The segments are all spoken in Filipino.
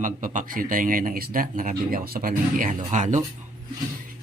magpapaksiw tayo ngayon ng isda. Nakabili ako sa palengke halo-halo.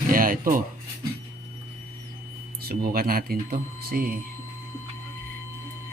Kaya ito. Subukan natin to kasi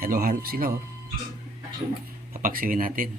halo-halo sila oh. Papaksiwin natin.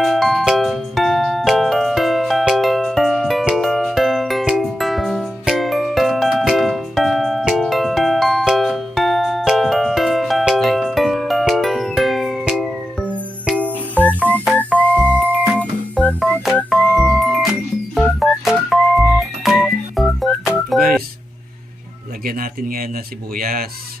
Lagyan natin ngayon ng sibuyas.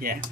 Yeah.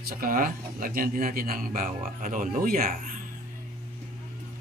Saka, lagyan din natin ng bawa, ano, luya.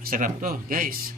Masarap to, guys.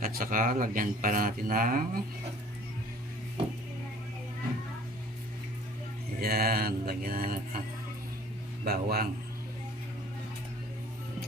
At saka, lagyan pa natin ng Ayan, lagyan na ng ah, bawang.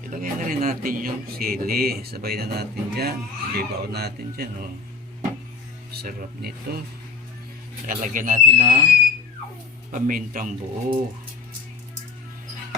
Ilagay na rin natin yung sili. Sabay na natin dyan. Libaw natin dyan. Oh. Sarap nito. Saka lagyan natin ng pamintang buo.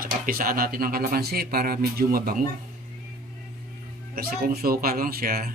Tsaka pisaan natin ng kalamansi para medyo mabango. Kasi kung suka lang siya,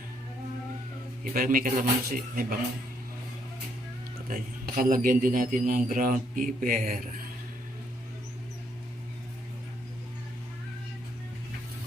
iba may kalamansi, may bango. Patay. Nakalagyan din natin ng ground pepper.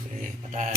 Okay, patay.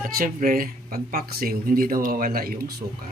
At syempre, pag paksiw, hindi nawawala yung suka.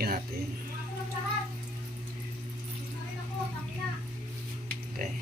Lagyan natin. Okay.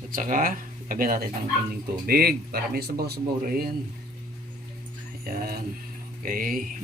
At saka, lagyan natin ng konting tubig para may sabaw-sabaw rin. Ayan. Okay.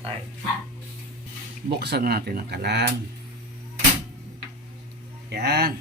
Patay buksan natin ang kalan yan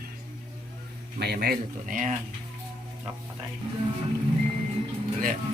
maya maya luto na yan Sarap, patay Dali.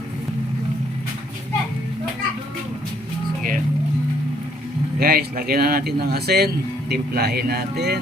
Guys lagyan na natin ng asin. Timplahin natin.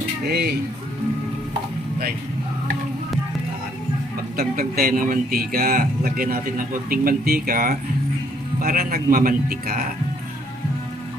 Okay. Patay pagtagtag tayo ng mantika. Lagyan natin ng konting mantika para nagmamantika.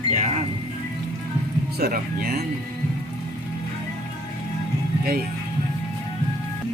Yan. Sarap yan okay.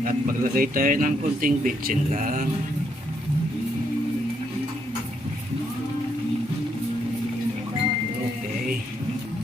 At maglagay tayo ng konting bitchin lang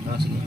oh, sige.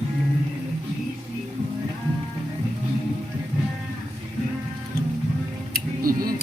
Mhm.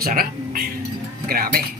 sarap. Grabe